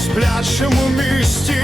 сплячому місті,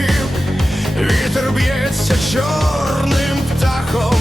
вітер б'ється чорним птахом,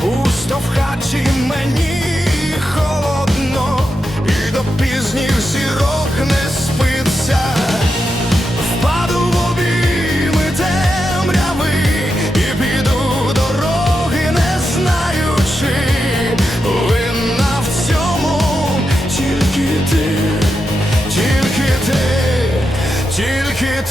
пусто в хаті мені.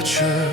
Боляче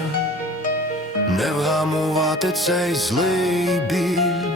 не вгамувати цей злий біль,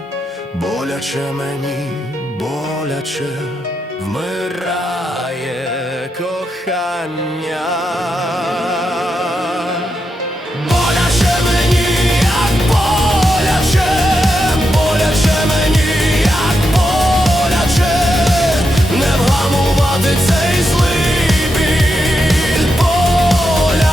боляче мені, боляче. Вмирає кохання.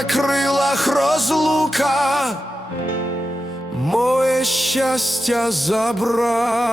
на крилах розлука, моє щастя забрав.